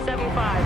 375.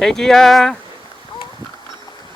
애기야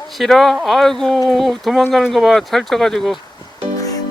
싫어? 아이고 도망가는 거 봐 살쪄가지고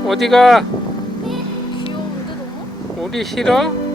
어디가? 귀여운데 너무? 우리 싫어?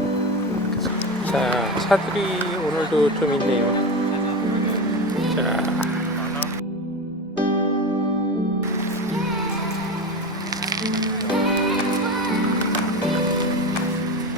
자 차들이 오늘도 좀 있네요 자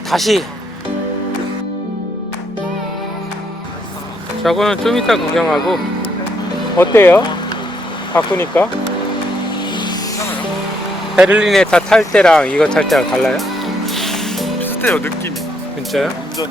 다시 저거는 좀 이따 구경하고 어때요? 바꾸니까? 베를린에 다 탈 때랑 이거 탈 때랑 달라요? 비슷해요 느낌이 진짜요? 운전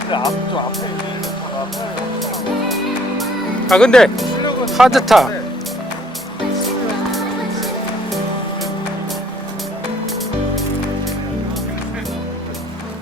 근데 앞 저 앞에 있는 차가 아 근데 하드타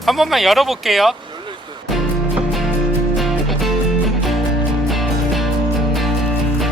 한 번만 열어볼게요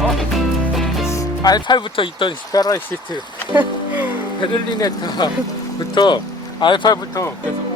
어? R8부터 있던 페라리 시트 베를리네타부터 R8부터 계속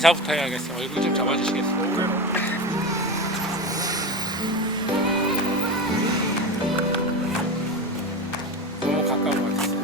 인사부터 해야겠어. 얼굴 좀 잡아주시겠어? 너무 가까운 것 같았어요.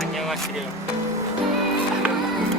안녕하세요.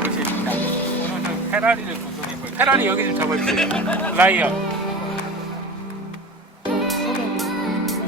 오십니다. 오늘은 페라리를 구성해 볼. 페라리 여기 좀 잡아주세요. 라이언.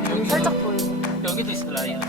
여기 살짝 보이고 여기도 있어 라이언.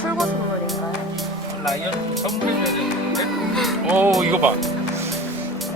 출고 선물인가요? 라이언 선물해줘야 되는데? 오 이거 봐.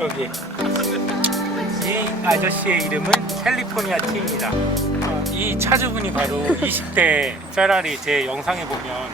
여기. 이 아저씨의 이름은 캘리포니아 티입니다. 어, 이 차주분이 바로 20대 페라리 제 영상에 보면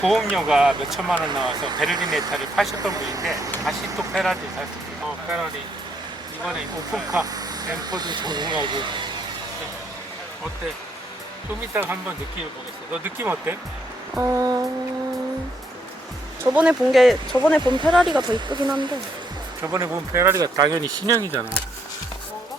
보험료가 몇 천만 원 나와서 베를리네타를 파셨던 분인데 다시 또 페라리를 샀습니다 어, 페라리. 이번에 오픈카 엠포드 적응하고. 어때? 좀 이따가 한번 느낌을 보겠어. 너 느낌 어때? 어... 저번에 본 게 저번에 본 페라리가 더 이쁘긴 한데 저번에 본 페라리가 당연히 신형이잖아 뭔가?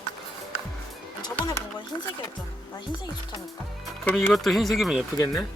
저번에 본 건 흰색이었잖아 나 흰색이 좋다니까 그럼 이것도 흰색이면 예쁘겠네?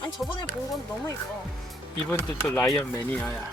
아니 저번에 본 건 너무 이뻐 이번도 또 라이언 매니아야.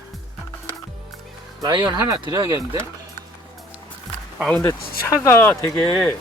라이언 하나 드려야겠는데? 아 근데 차가 되게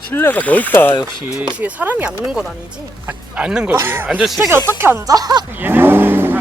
실내가 넓다 역시. 뒤에 사람이 앉는 건 아니지? 아, 앉는 거지. 앉을 수 저기 있어. 어떻게 앉아? 얘네들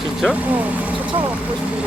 진짜? 어 저 차가 갖고 싶은데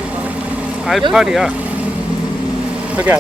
알팔이야. 저게.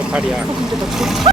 근데 나 저...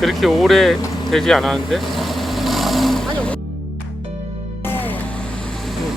그렇게 오래 되지 않았는데? 아니 오늘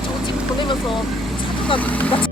저집 보내면서 차주가 나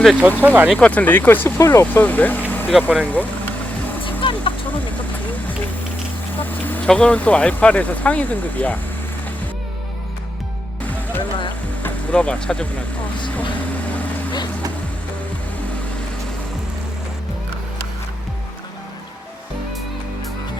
근데 저 차가 아닐 것 같은데 이거 스포일러 없었는데? 네가 보낸 거? 색깔이 딱 저러니까 그 저거는 또 알팔에서 상위 등급이야. 얼마야? 물어봐 차주분한테. 어, 싫어.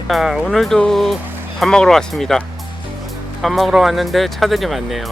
자 오늘도 밥 먹으러 왔습니다. 밥 먹으러 왔는데 차들이 많네요.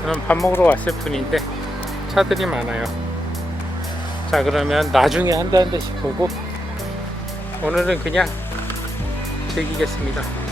저는 밥 먹으러 왔을 뿐인데 차들이 많아요. 자 그러면 나중에 한대한 대씩 보고 오늘은 그냥 즐기겠습니다.